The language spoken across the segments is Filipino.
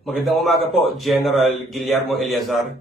Magandang umaga po, General Guillermo Eliazar.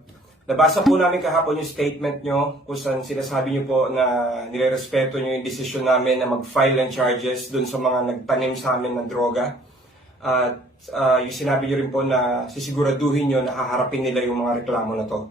Nabasa po namin kahapon yung statement nyo kung saan sinasabi nyo po na nirerespeto nyo yung desisyon namin na mag-file ng charges dun sa mga nagtanim sa amin ng droga. At ah, yung sinabi nyo rin po na sisiguraduhin nyo na haharapin nila yung mga reklamo na to.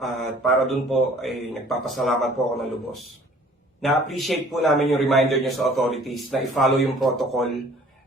At para dun po ay nagpapasalamat po ako ng lubos. Na-appreciate po namin yung reminder nyo sa authorities na i-follow yung protocol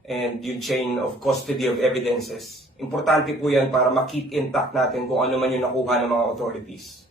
and yung chain of custody of evidences. Importante po yan para ma-keep intact natin kung ano man yung nakuha ng mga authorities.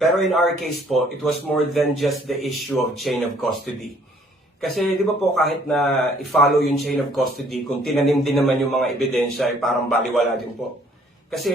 Pero in our case po, it was more than just the issue of chain of custody. Kasi di ba po kahit na i-follow yung chain of custody, kung tinanim din naman yung mga ebidensya, ay parang baliwala din po. Kasi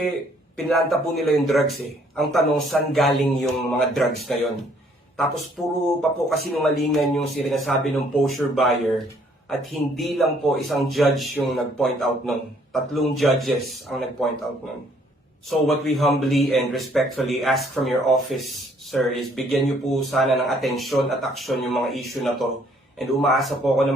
pinlanta po nila yung drugs eh. Ang tanong, saan galing yung mga drugs na yun? Tapos puro pa po kasi numalingan yung sinasabi ng posture buyer at hindi lang po isang judge yung nag-point out nun. Tatlong judges ang nag-point out nun. So what we humbly and respectfully ask from your office, sir, is bigyan niyo po sana ng atensyon at aksyon yung mga issue na to. And umaasa po ako na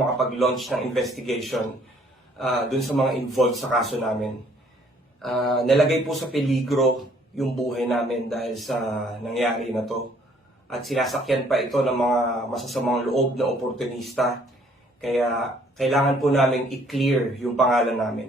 makapag-launch ng investigation ah, dun sa mga involved sa kaso namin. Ah, nalagay po sa peligro yung buhay namin dahil sa nangyari na to. At sinasakyan pa ito ng mga masasamang loob na oportunista. Kaya kailangan po namin i-clear yung pangalan namin.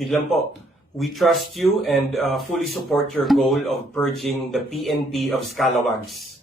Yun po. We trust you and uh, fully support your goal of purging the PNP of scalawags.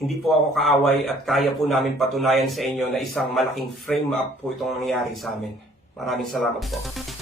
Hindi po ako kaaway at kaya po namin patunayan sa inyo na isang malaking frame up po itong nangyari sa amin. Maraming salamat po.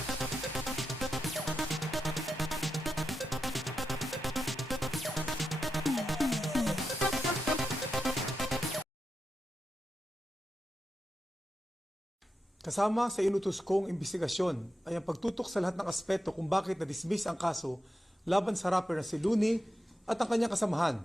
Kasama sa inutos kong investigasyon ay ang pagtutok sa lahat ng aspeto kung bakit na-dismiss ang kaso laban sa rapper na si Looney at ang kanyang kasamahan.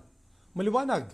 Maliwanag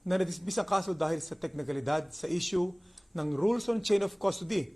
na na-dismiss ang kaso dahil sa teknikalidad sa issue ng rules on chain of custody.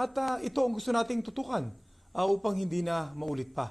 At ah, ito ang gusto nating tutukan ah, upang hindi na maulit pa.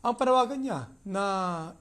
Ang panawagan niya na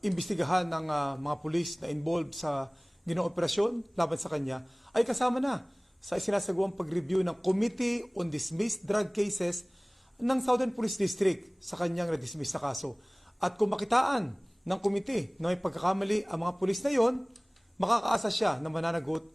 imbestigahan ng ah, mga pulis na involved sa ginawang operasyon laban sa kanya ay kasama na sa isinasagawang pag-review ng Committee on Dismissed Drug Cases ng Southern Police District sa kanyang na-dismiss na kaso. At kung makitaan ng komite na may pagkakamali ang mga pulis na yon, makakaasa siya na mananagot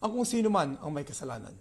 ang kung sino man ang may kasalanan.